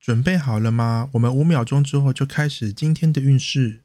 准备好了吗？我们五秒钟之后就开始今天的运势。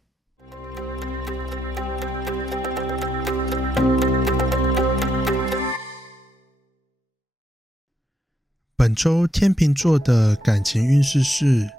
本周天秤座的感情运势是：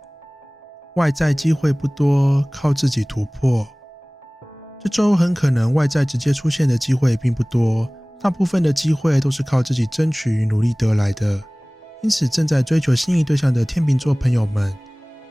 外在机会不多，靠自己突破。这周很可能外在直接出现的机会并不多。大部分的机会都是靠自己争取与、努力得来的，因此正在追求心仪对象的天秤座朋友们，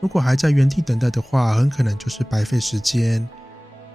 如果还在原地等待的话，很可能就是白费时间。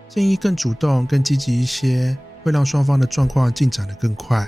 建议更主动、更积极一些，会让双方的状况进展的更快。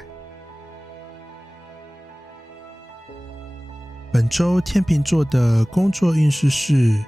本周天秤座的工作运势是：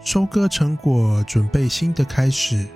收割成果，准备新的开始。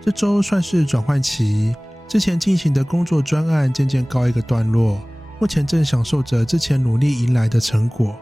这周算是转换期。之前进行的工作专案渐渐告一个段落，目前正享受着之前努力迎来的成果。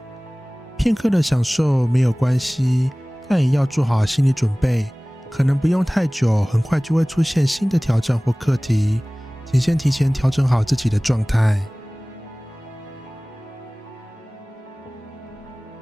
片刻的享受没有关系，但也要做好心理准备，可能不用太久，很快就会出现新的挑战或课题，请先提前调整好自己的状态。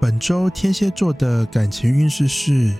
本周天蝎座的感情运势是：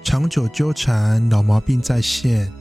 长久纠缠，老毛病再现。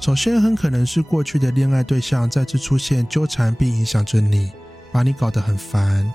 首先，很可能是过去的恋爱对象再次出现纠缠，并影响着你，把你搞得很烦。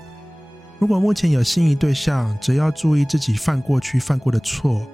如果目前有心仪对象，则要注意自己犯过去犯过的错，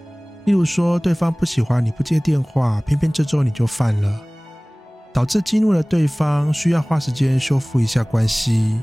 例如说对方不喜欢你不接电话，偏偏这周你就犯了，导致激怒了对方，需要花时间修复一下关系。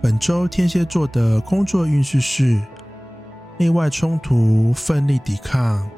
本周天蝎座的工作运势是。内外冲突，奋力抵抗。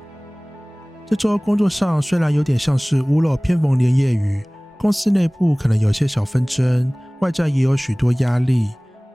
这周工作上虽然有点像是屋漏偏逢连夜雨，公司内部可能有些小纷争，外在也有许多压力，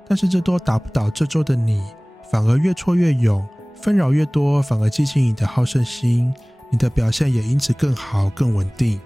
但是这都打不倒这周的你，反而越挫越勇，纷扰越多，反而激起你的好胜心，你的表现也因此更好、更稳定。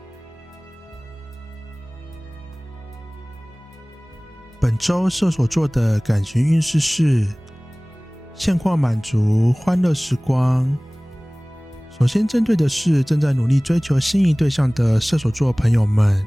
本周射手座的感情运势是。现况满足，欢乐时光。首先针对的是正在努力追求心仪对象的射手座朋友们，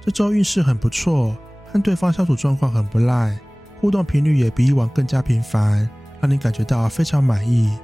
这周运势很不错，和对方相处状况很不赖，互动频率也比以往更加频繁，让你感觉到非常满意。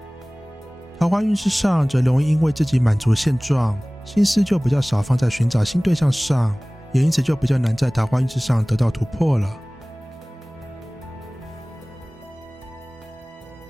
桃花运势上则容易因为自己满足现状，心思就比较少放在寻找新对象上，也因此就比较难在桃花运势上得到突破了。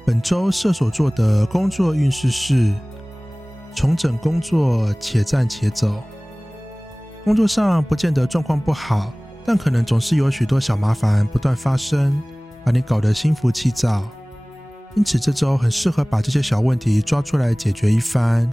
本周射手座的工作运势是重整工作，且战且走。工作上不见得状况不好，但可能总是有许多小麻烦不断发生，把你搞得心浮气躁。因此这周很适合把这些小问题抓出来解决一番。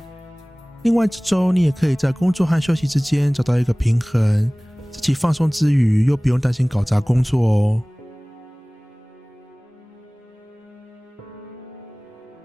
另外这周你也可以在工作和休息之间找到一个平衡，自己放松之余又不用担心搞砸工作哦。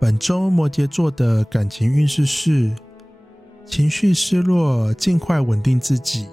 本周摩羯座的感情运势是情绪失落，尽快稳定自己。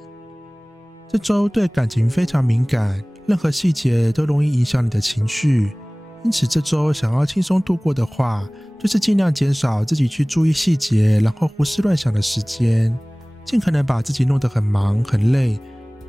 这周对感情非常敏感，任何细节都容易影响你的情绪，因此这周想要轻松度过的话，就是尽量减少自己去注意细节，然后胡思乱想的时间，尽可能把自己弄得很忙很累，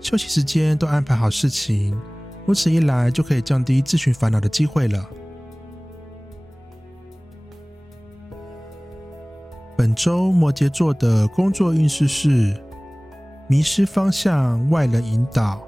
休息时间都安排好事情，如此一来就可以降低自寻烦恼的机会了。本周摩羯座的工作运势是迷失方向，外人引导。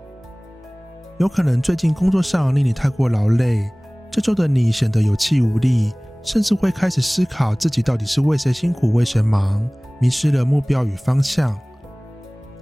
有可能最近工作上令你太过劳累，这周的你显得有气无力，甚至会开始思考自己到底是为谁辛苦为谁忙，迷失了目标与方向。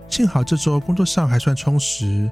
幸好这周工作上还算充实，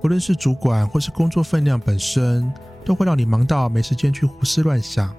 不论是主管或是工作分量本身，都会让你忙到没时间去胡思乱想。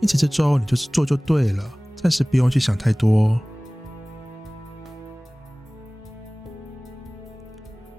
因此这周你就是做就对了。暂时不用去想太多。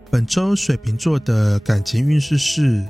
本周水瓶座的感情运势是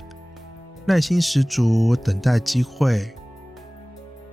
耐心十足，等待机会。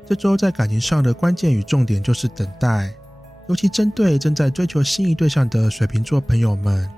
这周在感情上的关键与重点就是等待，尤其针对正在追求心仪对象的水瓶座朋友们，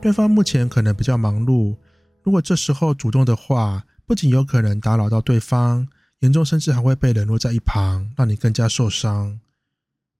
对方目前可能比较忙碌，如果这时候主动的话，不仅有可能打扰到对方，严重甚至还会被冷落在一旁，让你更加受伤。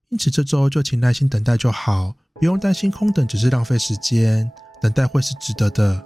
因此这周就请耐心等待就好，不用担心空等只是浪费时间。等待会是值得的。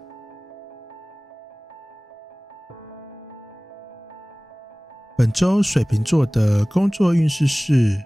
本周水瓶座的工作运势是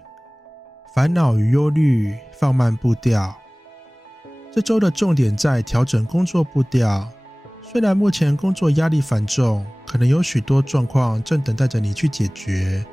烦恼与忧虑，放慢步调。这周的重点在调整工作步调。虽然目前工作压力繁重，可能有许多状况正等待着你去解决，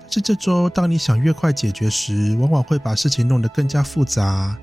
但是这周当你想越快解决时，往往会把事情弄得更加复杂。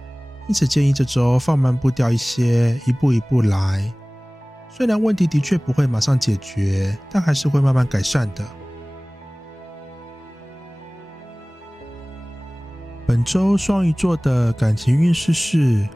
因此，建议这周放慢步调一些，一步一步来。虽然问题的确不会马上解决，但还是会慢慢改善的。本周双鱼座的感情运势是：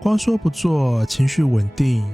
光说不做，情绪稳定。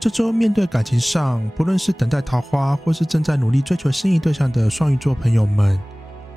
这周面对感情上，不论是等待桃花，或是正在努力追求心仪对象的双鱼座朋友们，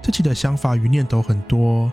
自己的想法与念头很多。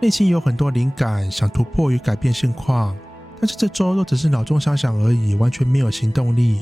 内心有很多灵感，想突破与改变现况，但是这周都只是脑中想想而已，完全没有行动力。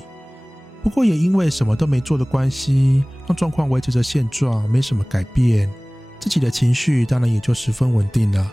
不过也因为什么都没做的关系，让状况维持着现状，没什么改变，自己的情绪当然也就十分稳定了。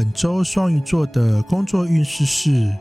本周双鱼座的工作运势是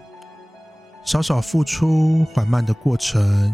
少少付出，缓慢的过程。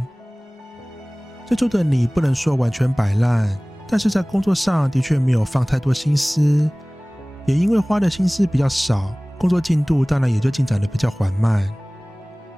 这周的你不能说完全摆烂，但是在工作上的确没有放太多心思，也因为花的心思比较少，工作进度当然也就进展的比较缓慢。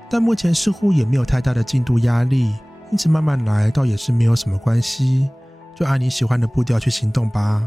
但目前似乎也没有太大的进度压力，因此慢慢来倒也是没有什么关系，就按你喜欢的步调去行动吧。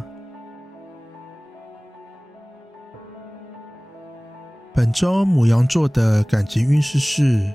本周母羊座的感情运势是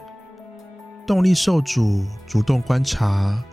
动力受阻，主动观察。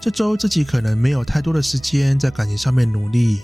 这周自己可能没有太多的时间在感情上面努力，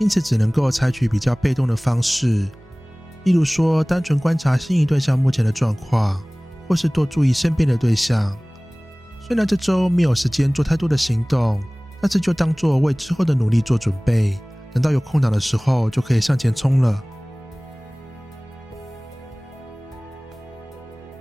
因此只能够采取比较被动的方式，例如说单纯观察心仪对象目前的状况，或是多注意身边的对象。虽然这周没有时间做太多的行动，但是就当做为之后的努力做准备，等到有空档的时候就可以向前冲了。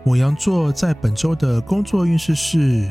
母羊座在本周的工作运势是。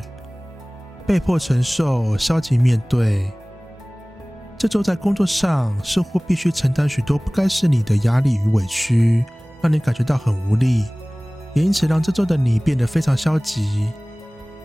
被迫承受，消极面对。这周在工作上似乎必须承担许多不该是你的压力与委屈，让你感觉到很无力，也因此让这周的你变得非常消极。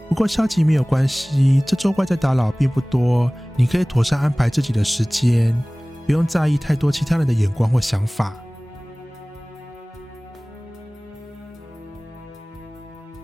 不过消极没有关系，这周外在打扰并不多，你可以妥善安排自己的时间，不用在意太多其他人的眼光或想法。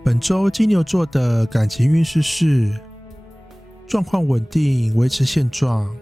本周金牛座的感情运势是。状况稳定，维持现状。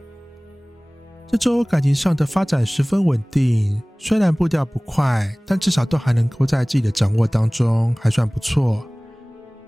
这周感情上的发展十分稳定，虽然步调不快，但至少都还能够在自己的掌握当中，还算不错。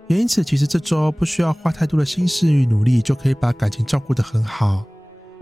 也因此，其实这周不需要花太多的心思与努力，就可以把感情照顾得很好。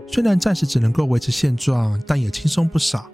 虽然暂时只能够维持现状，但也轻松不少。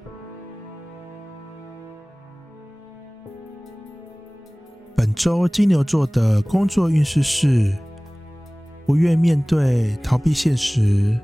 本周金牛座的工作运势是。不愿面对，逃避现实。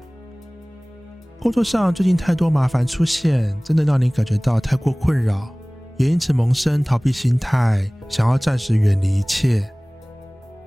工作上最近太多麻烦出现，真的让你感觉到太过困扰，也因此萌生逃避心态，想要暂时远离一切。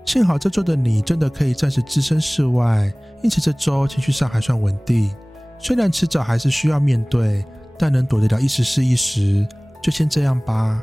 幸好这周的你真的可以暂时置身事外，因此这周情绪上还算稳定。虽然迟早还是需要面对，但能躲得了一时是一时，就先这样吧。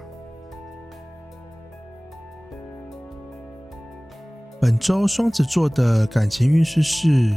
本周双子座的感情运势是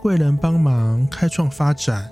贵人帮忙，开创发展。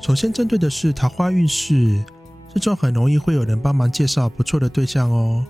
首先针对的是桃花运势，这周很容易会有人帮忙介绍不错的对象哦。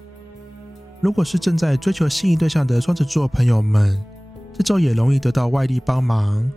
如果是正在追求心仪对象的双子座朋友们，这周也容易得到外力帮忙。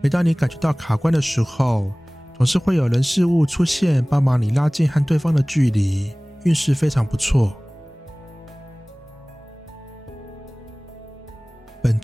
每当你感觉到卡关的时候，总是会有人事物出现帮忙你拉近和对方的距离，运势非常不错。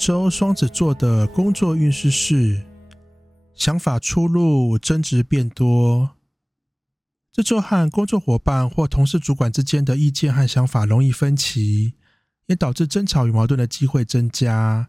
周双子座的工作运势是想法出入，争执变多。这周和工作伙伴或同事、主管之间的意见和想法容易分歧，也导致争吵与矛盾的机会增加。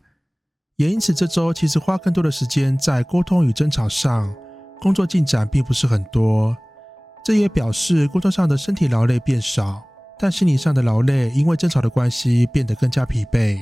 也因此，这周其实花更多的时间在沟通与争吵上，工作进展并不是很多。这也表示工作上的身体劳累变少，但心理上的劳累因为争吵的关系变得更加疲惫。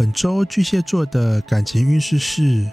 本周巨蟹座的感情运势是。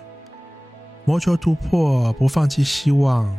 谋求突破，不放弃希望。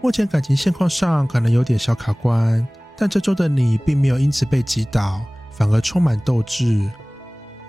目前感情现况上可能有点小卡关，但这周的你并没有因此被击倒，反而充满斗志。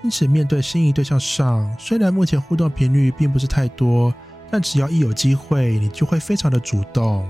因此，面对心仪对象上，虽然目前互动频率并不是太多，但只要一有机会，你就会非常的主动，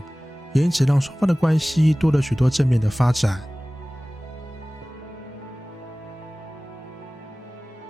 也因此让双方的关系多了许多正面的发展。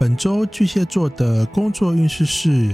本周巨蟹座的工作运势是。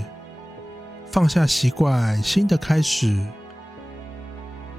放下习惯，新的开始。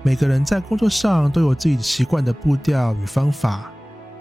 每个人在工作上都有自己习惯的步调与方法，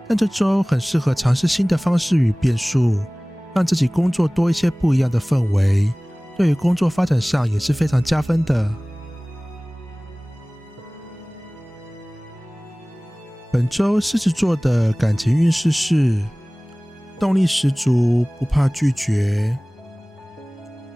但这周很适合尝试新的方式与变数，让自己工作多一些不一样的氛围，对于工作发展上也是非常加分的。本周狮子座的感情运势是动力十足，不怕拒绝。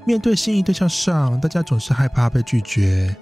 面对心仪对象上，大家总是害怕被拒绝，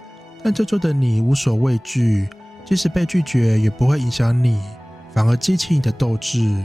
但这周的你无所畏惧，即使被拒绝也不会影响你，反而激起你的斗志。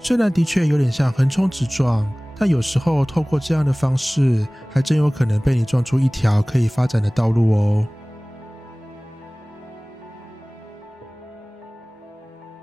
虽然的确有点像横冲直撞，但有时候透过这样的方式，还真有可能被你撞出一条可以发展的道路哦。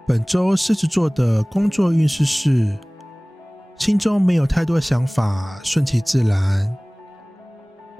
本周狮子座的工作运势是。心中没有太多想法，顺其自然，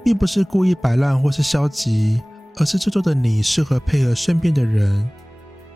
并不是故意摆烂或是消极，而是这周的你适合配合身边的人。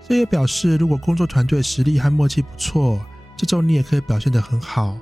这也表示，如果工作团队实力和默契不错，这周你也可以表现得很好。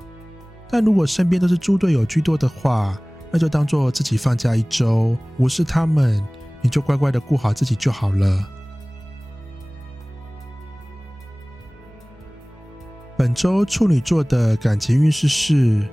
但如果身边都是猪队友居多的话，那就当做自己放假一周，无视他们，你就乖乖的顾好自己就好了。本周处女座的感情运势是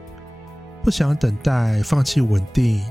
不想等待，放弃稳定。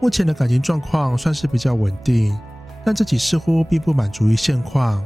目前的感情状况算是比较稳定，但自己似乎并不满足于现况，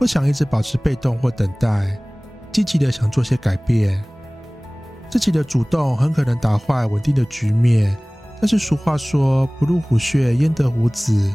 不想一直保持被动或等待，积极的想做些改变。自己的主动很可能打坏稳定的局面，但是俗话说“不入虎穴，焉得虎子”，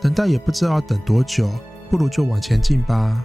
等待也不知道等多久，不如就往前进吧。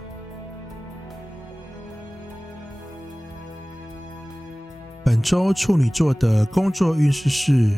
周处女座的工作运势是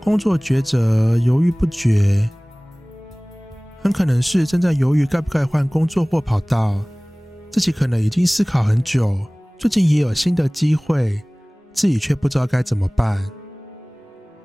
工作抉择犹豫不决，很可能是正在犹豫该不该换工作或跑道，自己可能已经思考很久，最近也有新的机会，自己却不知道该怎么办。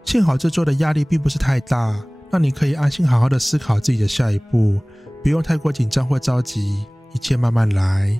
幸好这周的压力并不是太大，让你可以安心好好的思考自己的下一步，不用太过紧张或着急，一切慢慢来。